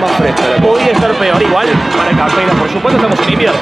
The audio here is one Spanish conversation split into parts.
más fresca. la Podía estar peor, igual para Capela, por supuesto, estamos en invierno.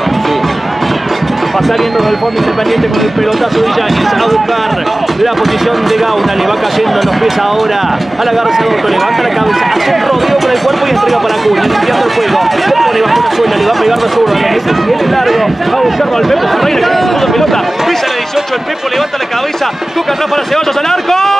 Va saliendo del fondo independiente con el pelotazo de Yanis a buscar la posición de Gauna. Le va cayendo en los pies ahora a la Garza Dotto. Levanta la cabeza, hace un rodeo con el cuerpo y entrega para Acuña. Limpiando el juego. Le pone bajo la suela, le va a pegar de dice, viene largo. Va a buscarlo al Pepo Ferreira que pelota. Pisa la 18, el Pepo levanta la cabeza. Toca atrás para Ceballos al arco.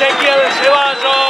Ezequiel Ceballos,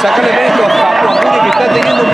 Sacale Benito, Papua